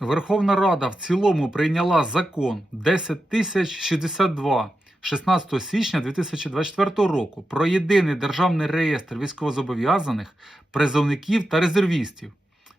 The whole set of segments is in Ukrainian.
Верховна Рада в цілому прийняла закон 10062 16 січня 2024 року про єдиний державний реєстр військовозобов'язаних, призовників та резервістів.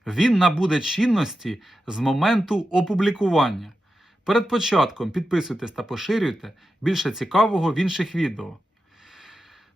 Він набуде чинності з моменту опублікування. Перед початком підписуйтесь та поширюйте більше цікавого в інших відео.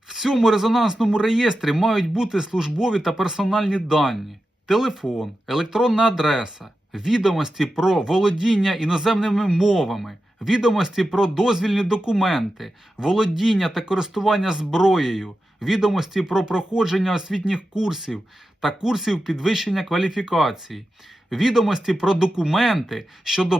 В цьому резонансному реєстрі мають бути службові та персональні дані, телефон, електронна адреса, відомості про володіння іноземними мовами, відомості про дозвільні документи, володіння та користування зброєю, відомості про проходження освітніх курсів та курсів підвищення кваліфікацій, відомості про документи щодо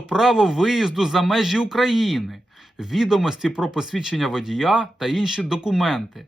права виїзду за межі України, відомості про посвідчення водія та інші документи.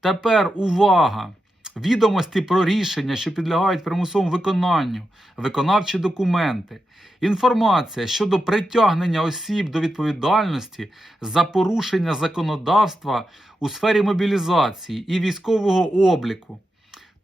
Тепер увага! Відомості про рішення, що підлягають примусовому виконанню, виконавчі документи, інформація щодо притягнення осіб до відповідальності за порушення законодавства у сфері мобілізації і військового обліку.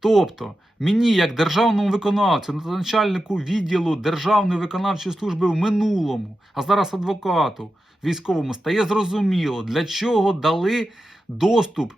Тобто, мені, як державному виконавцю, начальнику відділу Державної виконавчої служби в минулому, а зараз адвокату військовому, стає зрозуміло, для чого дали доступ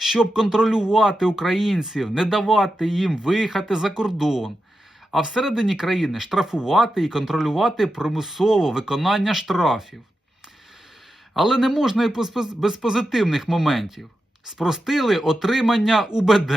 щоб контролювати українців, не давати їм виїхати за кордон, а всередині країни штрафувати і контролювати примусово виконання штрафів. Але не можна і без позитивних моментів. Спростили отримання УБД.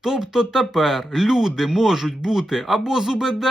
Тобто тепер люди можуть бути або з УБД,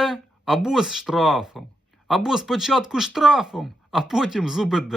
або з штрафом, або спочатку штрафом, а потім з УБД.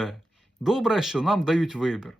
Добре, що нам дають вибір.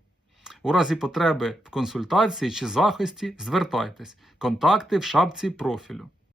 У разі потреби в консультації чи захисті звертайтесь. Контакти в шапці профілю.